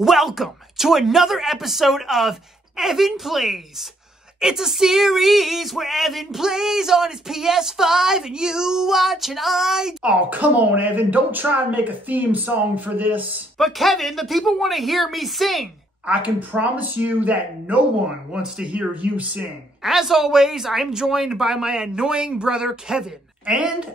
Welcome to another episode of Evan Plays. It's a series where Evan plays on his PS5 and you watch and I. Oh, come on, Evan. Don't try and make a theme song for this. But Kevin, the people want to hear me sing. I can promise you that no one wants to hear you sing. As always, I'm joined by my annoying brother Kevin. And,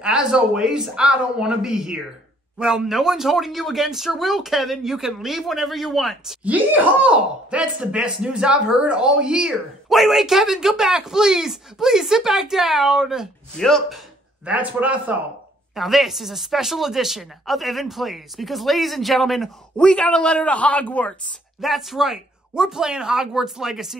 as always, I don't want to be here. Well, no one's holding you against your will, Kevin. You can leave whenever you want. Yeehaw! That's the best news I've heard all year. Wait, wait, Kevin, come back, please. Please sit back down. Yup, that's what I thought. Now, this is a special edition of Evan Plays because, ladies and gentlemen, we got a letter to Hogwarts. That's right. We're playing Hogwarts Legacy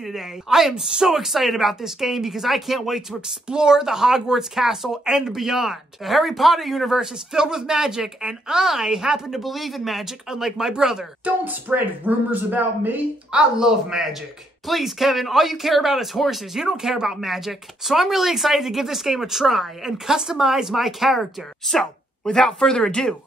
today. I am so excited about this game because I can't wait to explore the Hogwarts castle and beyond. The Harry Potter universe is filled with magic, and I happen to believe in magic unlike my brother. Don't spread rumors about me. I love magic. Please, Kevin, all you care about is horses. You don't care about magic. So I'm really excited to give this game a try and customize my character. So, without further ado,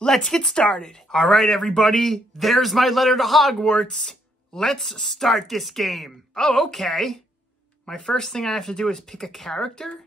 let's get started. All right, everybody, there's my letter to Hogwarts. Let's start this game. Oh, okay. My first thing I have to do is pick a character?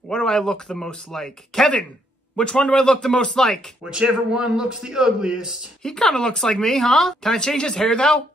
What do I look the most like? Kevin! Which one do I look the most like? Whichever one looks the ugliest. He kind of looks like me, huh? Can I change his hair, though?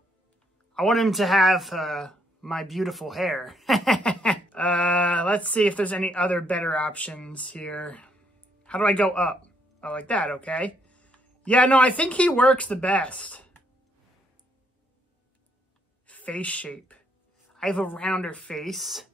I want him to have, uh, my beautiful hair. uh, let's see if there's any other better options here. How do I go up? Oh, like that, okay. Yeah, no, I think he works the best face shape. I have a rounder face.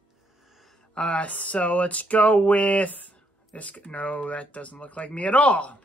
Uh, so let's go with this. No, that doesn't look like me at all.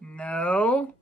No.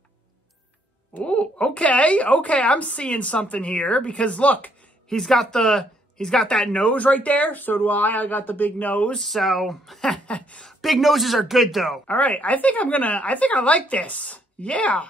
Ooh, okay, okay, I'm seeing something here because look, he's got the he's got that nose right there. So do I. I got the big nose. So big noses are good though. All right, I think I'm gonna. I think I like this. Yeah.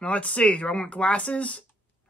Now let's see. Do I want glasses?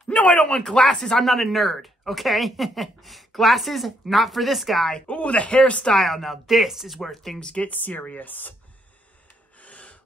No, I don't want glasses. I'm not a nerd, okay? glasses, not for this guy. Ooh, the hairstyle. Now this is where things get serious.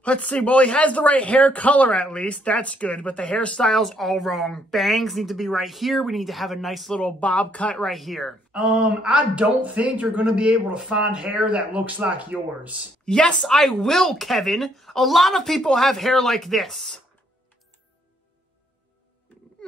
Let's see. Well, he has the right hair color at least. That's good. But the hairstyle's all wrong. Bangs need to be right here. We need to have a nice little bob cut right here. Um, I don't think you're going to be able to find hair that looks like yours. Yes, I will, Kevin. A lot of people have hair like this.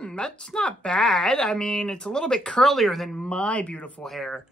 Hmm, that's not bad. I mean, it's a little bit curlier than my beautiful hair.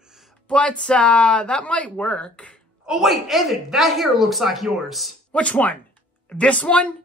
But, uh, that might work. Oh, wait, Evan, that hair looks like yours. Which one? This one?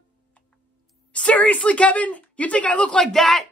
Seriously, Kevin? You think I look like that?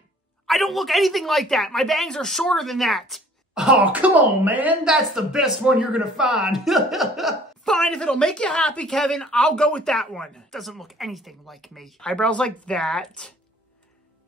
I don't look anything like that. My bangs are shorter than that. Oh, come on, man. That's the best one you're going to find. Fine, if it'll make you happy, Kevin, I'll go with that one. Doesn't look anything like me. Eyebrows like that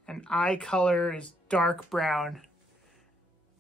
and eye color is dark brown.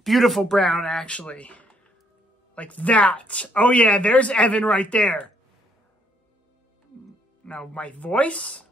Beautiful brown, actually. Like that. Oh yeah, there's Evan right there. Now, my voice?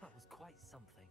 That was quite something.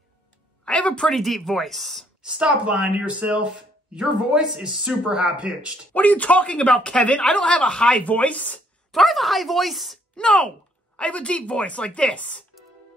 I have a pretty deep voice. Stop lying to yourself. Your voice is super high-pitched. What are you talking about, Kevin? I don't have a high voice. Do I have a high voice? No. I have a deep voice like this.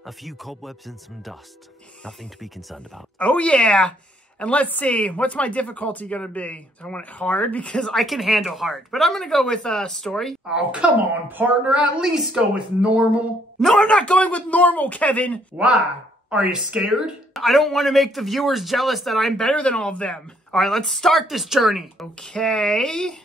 A few cobwebs and some dust. Nothing to be concerned about. Oh, yeah. And let's see, what's my difficulty going to be? I want it hard? Because I can handle hard. But I'm going to go with uh, story. Oh, come on, partner. At least go with normal. No, I'm not going with normal, Kevin. Why? Are you scared? I don't want to make the viewers jealous that I'm better than all of them. All right, let's start this journey. Okay.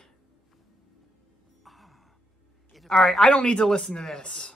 All right, I don't need to listen to this.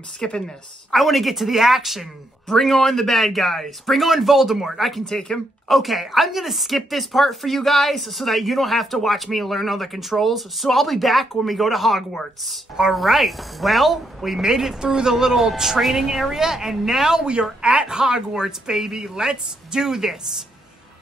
I'm skipping this. I want to get to the action. Bring on the bad guys. Bring on Voldemort. I can take him. Okay, I'm going to skip this part for you guys so that you don't have to watch me learn all the controls. So I'll be back when we go to Hogwarts. All right, well, we made it through the little training area and now we are at Hogwarts, baby. Let's do this.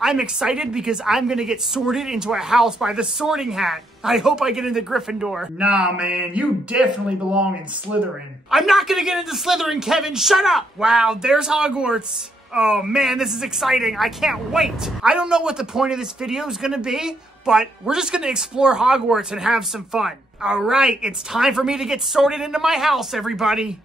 I'm excited because I'm going to get sorted into a house by the sorting hat. I hope I get into Gryffindor. Nah, man, you definitely belong in Slytherin. I'm not going to get into Slytherin, Kevin. Shut up. Wow, there's Hogwarts. Oh man, this is exciting. I can't wait. I don't know what the point of this video is going to be, but we're just going to explore Hogwarts and have some fun. All right, it's time for me to get sorted into my house, everybody.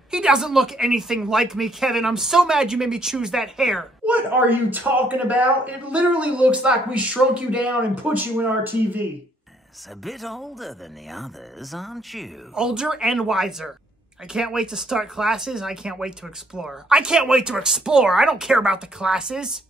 He doesn't look anything like me, Kevin. I'm so mad you made me choose that hair. What are you talking about? It literally looks like we shrunk you down and put you in our TV. It's a bit older than the others, aren't you? Older and wiser. I can't wait to start classes. I can't wait to explore. I can't wait to explore. I don't care about the classes.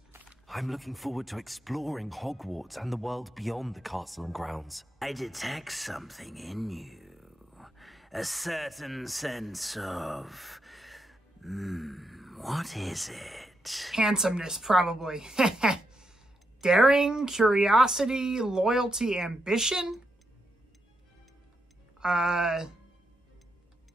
I'm looking forward to exploring Hogwarts and the world beyond the castle and grounds. I detect something in you. A certain sense of. Hmm, what is it? Handsomeness, probably. Daring, curiosity, loyalty, ambition? Uh.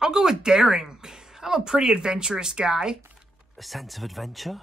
I'll go with daring. I'm a pretty adventurous guy. A sense of adventure?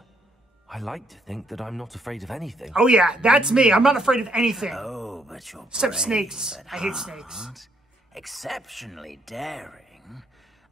I like to think that I'm not afraid of anything. Oh yeah, that's me. I'm not afraid of anything. Oh, but you're Except brave snakes. I hate snakes. Exceptionally daring,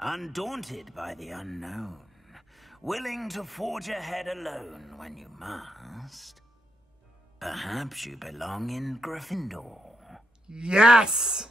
undaunted by the unknown, willing to forge ahead alone when you must. Perhaps you belong in Gryffindor. Yes!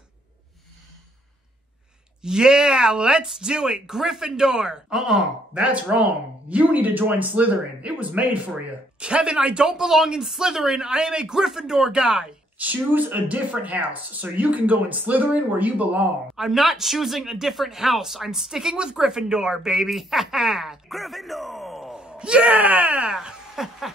Yeah, let's do it. Gryffindor. Uh-uh, that's wrong. You need to join Slytherin. It was made for you. Kevin, I don't belong in Slytherin. I am a Gryffindor guy. Choose a different house so you can go in Slytherin where you belong. I'm not choosing a different house. I'm sticking with Gryffindor, baby. Ha ha! Gryffindor! yeah!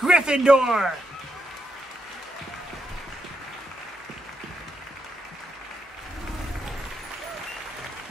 Gryffindor.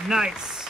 Nice.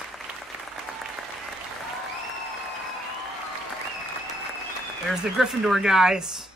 There's the Gryffindor guys.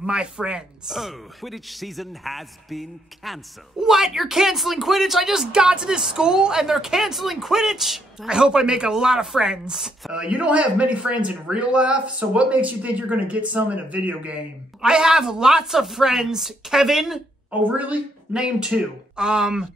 My friends. Oh, Quidditch season has been cancelled. What? You're canceling Quidditch? I just got to this school and they're canceling Quidditch? I hope I make a lot of friends. Uh, you don't have many friends in real life, so what makes you think you're gonna get some in a video game? I have lots of friends. Kevin, Oh, really? Name two. um,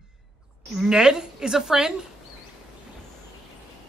Ned is a friend.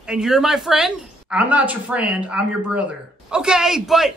And you're my friend? I'm not your friend, I'm your brother. Okay, but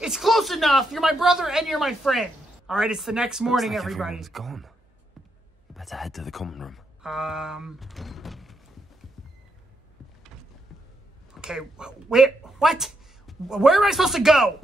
it's close enough. You're my brother and you're my friend. All right, it's the next morning, Looks like everybody. everyone's gone. Better head to the common room. Um. Okay, wh- where? What? Where am I supposed to go?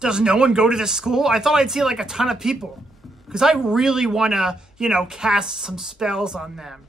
Does no one go to this school? I thought I'd see like a ton of people. Because I really want to, you know, cast some spells on them.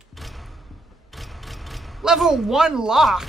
Level 1 lock.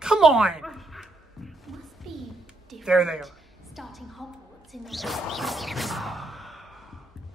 Come on. Must be. There they are. Starting Hogwarts in the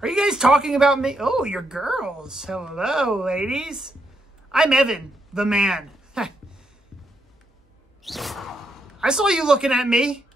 Are you guys talking about me? Oh, you're girls. Hello, ladies. I'm Evan, the man. I saw you looking at me.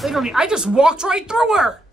They don't. I just walked right through her.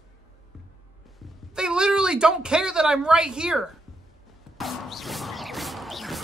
They literally don't care that I'm right here.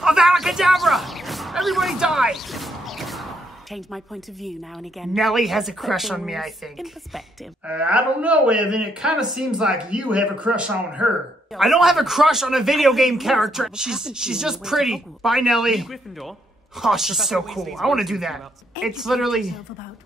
Avada Kedavra! Everybody die! change my point of view now and again. Nellie has a crush on me, I think. In perspective. Uh, I don't know, Evan. It kind of seems like you have a crush on her. I don't have a crush on a video game character. She's she's just pretty. Bye, Nellie. Gryffindor? Oh, she's so cool. I want to do that. It's literally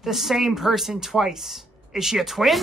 the same person twice. Is she a twin?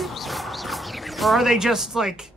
Or are they just like.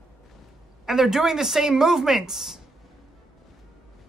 And they're doing the same movements?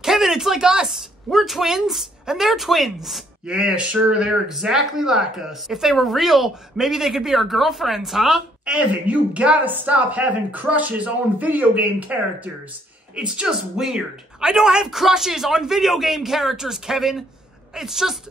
Kevin, it's like us! We're twins, and they're twins! Yeah, sure, they're exactly like us. If they were real, maybe they could be our girlfriends, huh? Evan, you gotta stop having crushes on video game characters. It's just weird. I don't have crushes on video game characters, Kevin! It's just.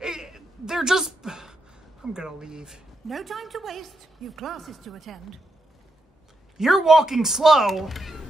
it- they're just. I'm gonna leave. No time to waste. You've classes to attend. You're walking slow.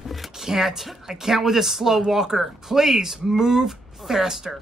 I Can't. I can't with this slow walker. Please move faster.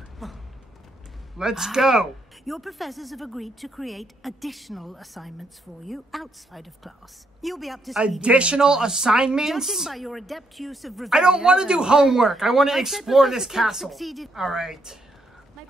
Let's go. Your professors have agreed to create additional assignments for you outside of class. You'll be up to speed. Additional assignments? Judging by your adept use of I don't want to do homework. I want to I explore this castle. succeeded- All right.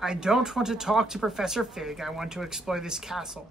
I don't want to talk to Professor Fig. I want to explore this castle.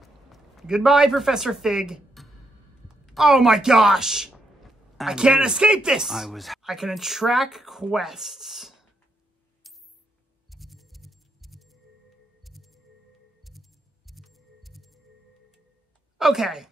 Goodbye, Professor Fig. Oh my gosh. I can't escape this. I was I can attract quests. Okay.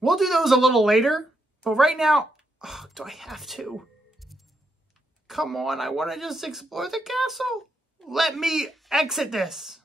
We'll do those a little later. But right now, oh, do I have to? Come on, I want to just explore the castle. Let me exit this.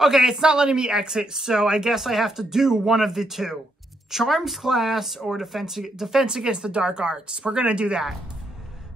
Okay, it's not letting me exit, so I guess I have to do one of the two. Charms class or defense, defense against the dark arts. We're going to do that.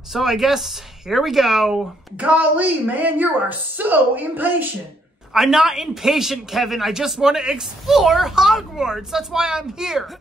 So I guess, here we go. Golly, man, you are so impatient. I'm not impatient, Kevin. I just want to explore Hogwarts. That's why I'm here.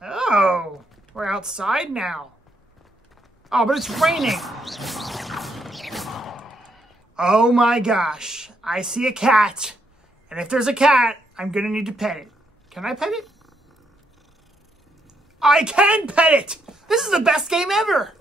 Oh, we're outside now. Oh, but it's raining. Oh my gosh. I see a cat. And if there's a cat, I'm going to need to pet it. Can I pet it? I can pet it! This is the best game ever!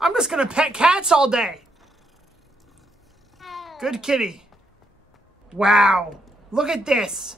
I'm just going to pet cats all day. Good kitty. Wow. Look at this.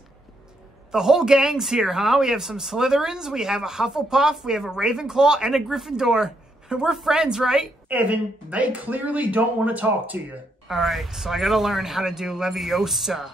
The whole gang's here, huh? We have some Slytherins, we have a Hufflepuff, we have a Ravenclaw, and a Gryffindor. We're friends, right? Evan, they clearly don't want to talk to you. Alright, so I gotta learn how to do Leviosa.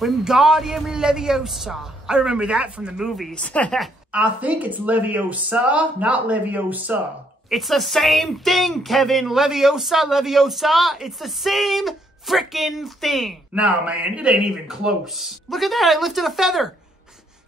Wingardium Leviosa. I remember that from the movies. I think it's Leviosa, not Leviosa. It's the same thing, Kevin. Leviosa, Leviosa. It's the same freaking thing. Nah, man, it ain't even close. Look at that. I lifted a feather.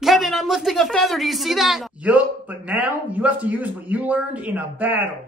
Kevin, I'm lifting a feather. Do you see that? Yup, but now you have to use what you learned in a battle.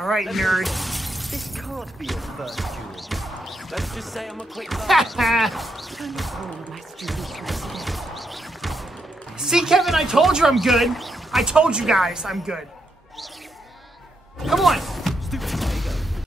All right, nerd. This can't be your first duel. Let's just say I'm a quick See, Kevin, I told you I'm good. I told you guys I'm good. Come on.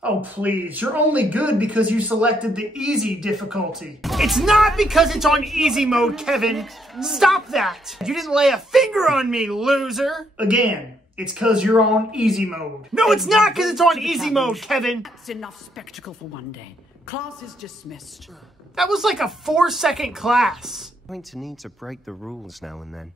Oh, please. You're only good because you selected the easy difficulty. It's not because it's on easy mode, Kevin. Stop that. You didn't lay a finger on me, loser. Again, it's because you're on easy mode. No, it's not because it's on easy mode, Kevin. That's enough spectacle for one day. Class is dismissed. That was like a four second class. Going to need to break the rules now and then.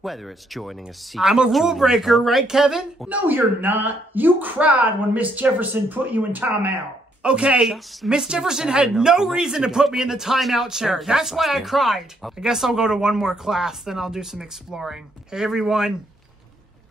Whether it's joining a secret I'm a rule breaker, club- right, Kevin? No, you're not. You cried when Miss Jefferson put you in timeout. Okay, Miss have to be Jefferson had no reason to to put me in the timeout chair. That's why I cried. I guess I'll go to one more class, then I'll do some exploring. Hey, everyone.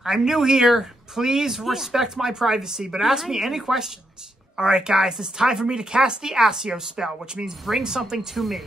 I'm new here. Please respect my privacy, but ask me any questions. All right, guys, it's time for me to cast the Asio spell, which means bring something to me.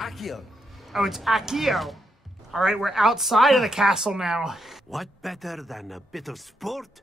Accio. Oh, it's Akio. All right, we're outside of the castle now. What better than a bit of sport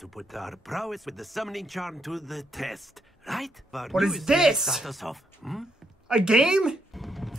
to put our prowess with the summoning charm to the test, right? What is newest game to this? Start us off. Hmm? A game?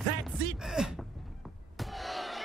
That's it.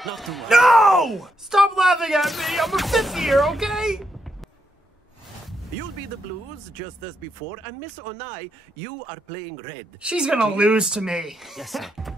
Not to worry. No! Stop laughing at me. I'm a fifth year, okay? You'll be the blues just as before, and Miss Onai, you are playing red. She's gonna lose to me. Yes, sir.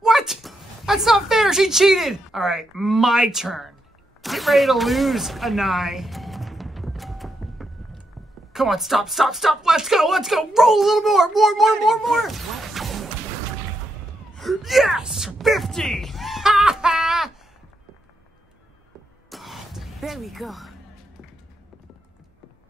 What? That's not fair. She cheated. All right, my turn. Get ready to lose, Anai. Come on, stop, stop, stop. Let's go, let's go. Roll a little more, more, more, more, more. Yes, 50. Ha ha. There we go.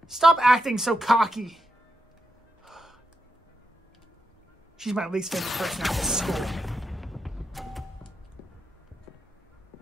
Stop acting so cocky. She's my least favorite person at this school.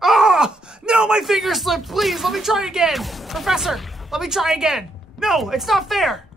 Oh! No, my finger slipped. Please, let me try again. Professor, let me try again. No, it's not fair.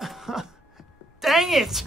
Dang it.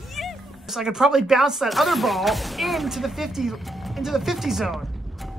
So I could probably bounce that other ball into the 50 into the 50 zone.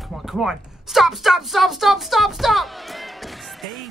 Come on, come on. Stop, stop, stop, stop, stop, stop.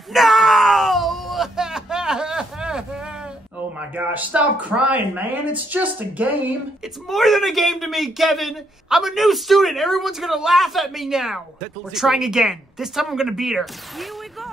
No! Oh my gosh, stop crying, man. It's just a game. It's more than a game to me, Kevin. I'm a new student. Everyone's gonna laugh at me now. We're trying again. This time I'm gonna beat her. Here we go.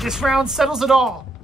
This round settles it all.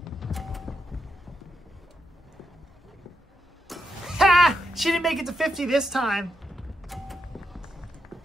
Ha! She didn't make it to 50 this time.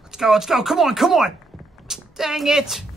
Let's go, let's go. Come on, come on. Dang it.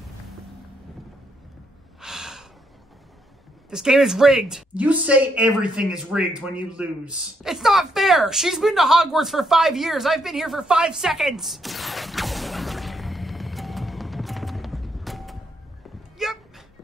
This game is rigged. You say everything is rigged when you lose. It's not fair. She's been to Hogwarts for five years. I've been here for five seconds. Yep.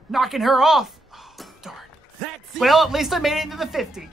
Knocking her off. Oh, darn. That's Well, at least I made it into the 50.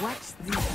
What's this?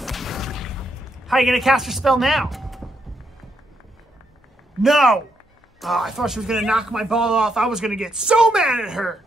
How are you gonna cast your spell now? No! Oh, I thought she was gonna knock my ball off. I was gonna get so mad at her.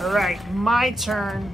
All right, my turn.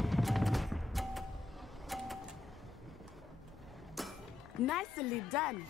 Nicely done.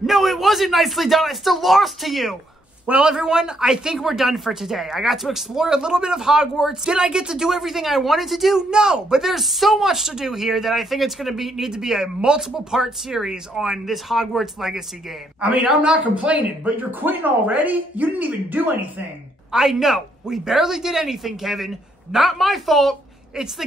No, it wasn't nicely done. I still lost to you. Well, everyone, I think we're done for today. I got to explore a little bit of Hogwarts. Did I get to do everything I wanted to do? No, but there's so much to do here that I think it's going to be need to be a multiple part series on this Hogwarts Legacy game. I mean, I'm not complaining, but you're quitting already? You didn't even do anything. I know. We barely did anything, Kevin. Not my fault. It's the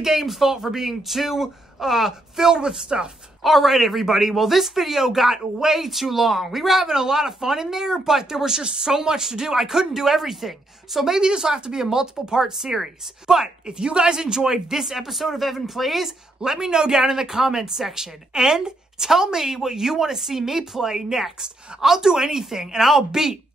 game's fault for being too uh, filled with stuff. All right, everybody. Well, this video got way too long. We were having a lot of fun in there, but there was just so much to do. I couldn't do everything. So maybe this will have to be a multiple part series. But if you guys enjoyed this episode of Evan Plays, let me know down in the comments section. And tell me what you want to see me play next. I'll do anything and I'll beat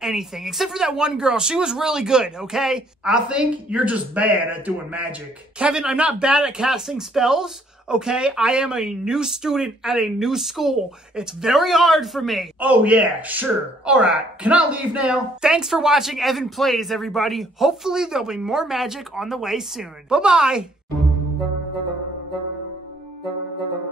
anything, except for that one girl. She was really good, okay? I think you're just bad at doing magic. Kevin, I'm not bad at casting spells. Okay, I am a new student at a new school. It's very hard for me. Oh yeah, sure. All right, can I leave now? Thanks for watching Evan Plays, everybody. Hopefully there'll be more magic on the way soon. Bye-bye.